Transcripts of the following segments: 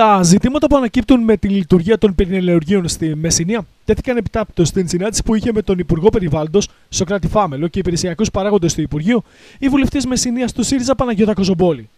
Τα ζητήματα που ανακύπτουν με τη λειτουργία των πυρηνελαιουργείων στη Μεσσηνία τέθηκαν επιτάπτω στην συνάντηση που είχε με τον Υπουργό Περιβάλλοντος, Σοκράτη Φάμελο και υπηρεσιακούς παράγοντες του Υπουργείου, η βουλευτή Μεσσηνίας του ΣΥΡΙΖΑ Παναγιώτα Κοζομπόλη.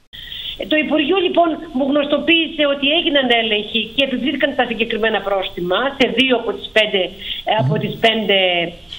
Ε, το Υπουργείο λοιπόν μου γνωστοποίησε ότι έγιναν έλεγχοι και επιβλήθηκαν τα συγκεκριμένα πρόστιμα σε δύο από τις πέντε, mm. από τις πέντε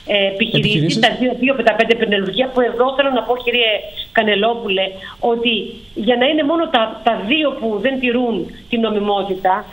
ε, επιχειρήσεις, τα δύο, δύο από τα πέντε πενελουργία που εδώ θέλω να πω κύριε Κανελόπουλε ότι για να είναι μόνο τα, τα δύο που δεν τηρούν την νομιμότητα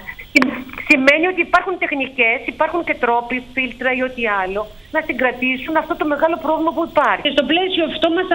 σημαίνει ότι υπάρχουν τεχνικές, υπάρχουν και τρόποι, φίλτρα ή ό,τι άλλο να συγκρατήσουν αυτό το μεγάλο πρόβλημα που υπάρχει. Και στο πλαίσιο αυτό μας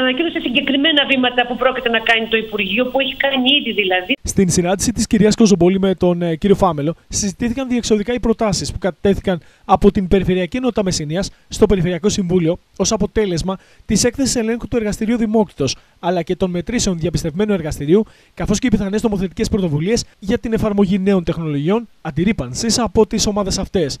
ανακοίνωσε συγκεκριμένα βήματα που πρόκειται να κάνει το Υπουργείο, που έχει κάνει ήδη δηλαδή. Στην συνάντηση της κυρίας Κοζομπόλη με τον ε, κύριο Φάμελο, συζητήθηκαν διεξοδικά οι προτάσεις που κατέθηκαν από την Περιφερειακή Ενότητα Μεσσηνίας στο Περιφερειακό Συμβούλιο ως αποτέλεσμα της έκθεσης ελέγχου του Εργαστηρίου Δημόκτητος, αλλά και των μετρήσεων διαπιστευμένου εργαστηρίου, καθώς και οι πιθανές νομοθετικές πρωτοβουλίες για την εφαρμογή νέων τεχνολογιών αντιρρήπανσης από τις ομάδες αυτές. Το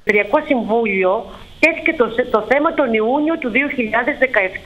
Περιφερειακό Συμβούλιο τέθηκε το, το θέμα τον Ιούνιο του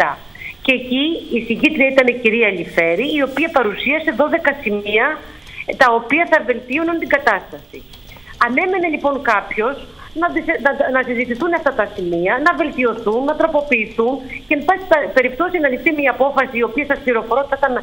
2017. Και εκεί η συγκίτρια ήταν η κυρία Ελιφέρη, η οποία παρουσίασε 12 σημεία ε, τα οποία θα βελτίωναν την κατάσταση. Ανέμενε λοιπόν κάποιος να, να, να συζητηθούν αυτά τα σημεία, να βελτιωθούν, να τροποποιηθούν και εν πάση περιπτώσει να ληφθεί μια απόφαση η οποία σας πληροφορώ θα ήταν,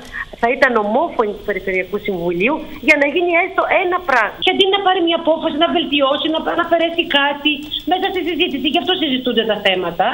θα ήταν ομόφωνη του Περιφερειακού Συμβουλίου για να γίνει έστω ένα πράγμα. Και αντί να πάρει μια απόφαση, να βελτιώσει, να, να αφαιρέσει κάτι μέσα στη συζήτηση, γι' αυτό συζητούνται τα θέματα.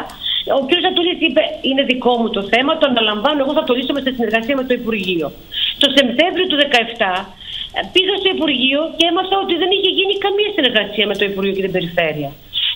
Ο κ. Ζατούλη είπε: Είναι δικό μου το θέμα, το αναλαμβάνω. Εγώ θα το λύσω με στη συνεργασία με το Υπουργείο. Το Σεπτέμβριο του 2017 πήγα στο Υπουργείο και έμαθα ότι δεν είχε γίνει καμία συνεργασία με το Υπουργείο και την Περιφέρεια.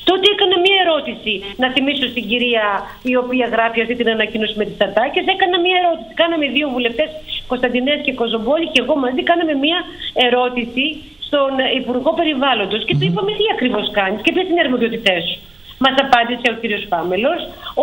Τότε έκανα μία ερώτηση, να θυμίσω στην κυρία η οποία γράφει αυτή την ανακοίνωση με τις Ταρτάκες. Έκανα μία ερώτηση. Κάναμε δύο βουλευτές, Κωνσταντινές και Κοζομπόλη, και εγώ μαζί κάναμε μία ερώτηση στον Υπουργό Περιβάλλοντος και του είπαμε τι ακριβώς κάνεις και ποιες είναι οι αρμοδιότητές σου. Μας απάντησε ο κ. Φάμελο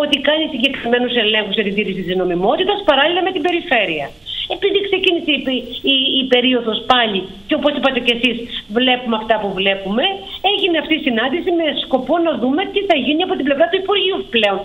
ότι κάνει συγκεκριμένους ελέγχους για την τήρηση της νομιμότητας παράλληλα με την περιφέρεια. Επειδή ξεκίνησε η, η, η περίοδος πάλι και όπως είπατε και εσείς, βλέπουμε αυτά που βλέπουμε, έγινε αυτή η συνάντηση με σκοπό να δούμε τι θα γίνει από την πλευρά του Υπουργείου πλέον.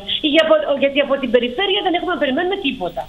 Γιατί από την περιφέρεια δεν έχουμε να περιμένουμε τίποτα.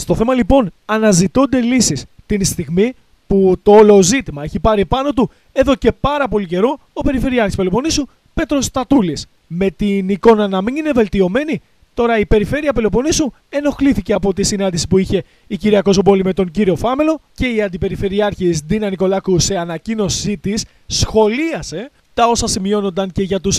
Στο θέμα λοιπόν αναζητώνται λύσεις την στιγμή που το όλο ζήτημα έχει πάρει πάνω του εδώ και πάρα πολύ καιρό ο Περιφερειάρχης Πελοποννήσου Πέτρος Στατούλης. Με την εικόνα να μην είναι βελτιωμένη, Τώρα η περιφέρεια Πελοποννήσου ενοχλήθηκε από τη συνάντηση που είχε η κυρία Κοζομπόλη με τον κύριο Φάμελο και η αντιπεριφερειάρχης Ντίνα Νικολάκου σε ανακοίνωσή της σχολίασε τα όσα σημειώνονταν και για τους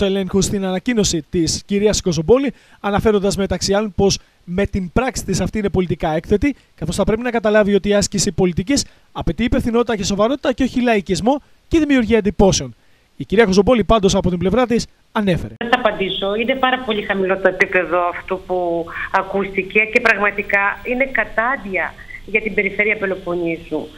ελέγχους στην ανακοίνωση της κυρίας Κοζομπόλη, αναφέροντας μεταξύ άλλων πως με την πράξη της αυτή είναι πολιτικά έκθετη, καθώς θα πρέπει να καταλάβει ότι η άσκηση πολιτικής απαιτεί υπευθυνότητα και σοβαρότητα και όχι λαϊκισμό και δημιουργία εντυπώσεων. Η κυρία Κοζομπόλη πάντως από την πλευρά της ανέφερε. Δεν θα απαντήσω. Είναι πάρα πολύ χαμηλό το επίπεδο αυτού που ακούστηκε και πραγματικά είναι κατάντια για την περιφέρεια Πελοποννήσου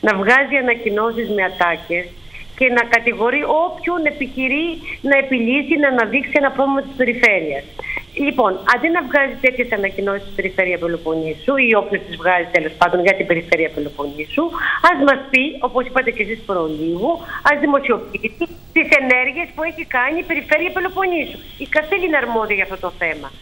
να βγάζει ανακοινώσεις με ατάκες και να κατηγορεί όποιον επιχειρεί να επιλύσει, να αναδείξει ένα πρόβλημα της περιφέρειας. Λοιπόν, αντί να βγάζει τέτοιες ανακοινώσεις στην περιφέρεια Πελοποννήσου ή όποιος τις βγάζει τέλος πάντων για την περιφέρεια Πελοποννήσου, ας μας πει, όπως είπατε και εσείς προλίγου, ας δημοσιοποιήσει τι ενέργειες που έχει κάνει η περιφέρεια Πελοποννήσου. Η Καστέλη είναι αρμόδια για αυτό το θέμα.